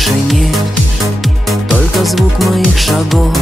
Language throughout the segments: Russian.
тишине Только звук моих шагов.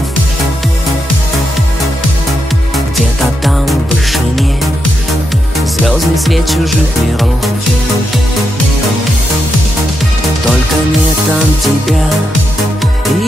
Где-то там в вышине Звездный свет чужих миров. Только нет там тебя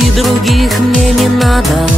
И других мне не надо.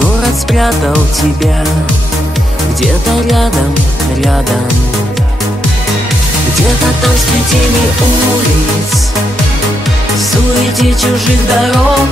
Город спрятал тебя Где-то рядом, рядом. Где-то там в сплетении улиц. В суете чужих дорог.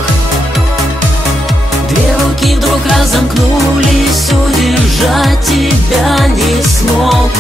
Две руки вдруг разомкнулись. Удержать тебя не смог.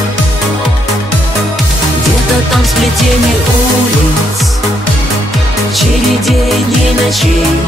Где-то там в сплетении улиц. Чередей дней ночей.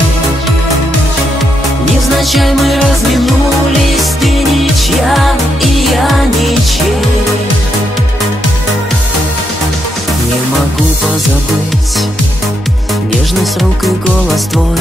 Невзначай мы разминулись. Ты ничья голос твой.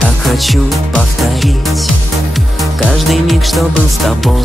Так хочу повторить Каждый миг, что был с тобой.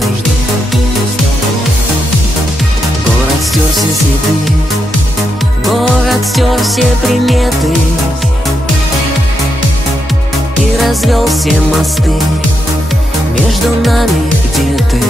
Город стер все следы Город стер все приметы И развел все мосты Между нами где ты?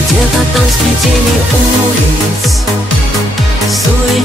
Где-то там в сплетении улиц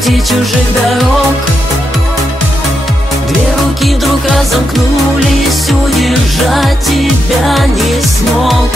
Суете чужих дорог. Две руки вдруг разомкнулись Удержать тебя не смог.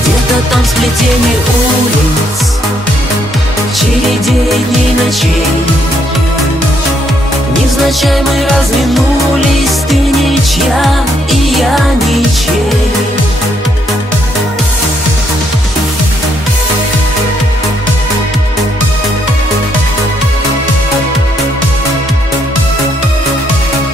Где-то там в сплетении улиц Чередей дней ночей. Невзначай мы разминулись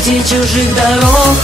В суете чужих дорог.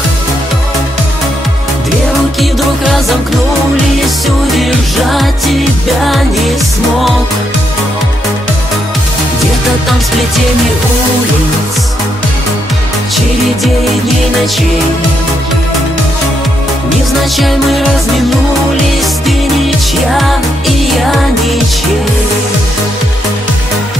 Две руки вдруг разомкнулись Удержать тебя не смог. Где-то там в сплетении улиц Чередей дней ночей Невзначай мы разминулись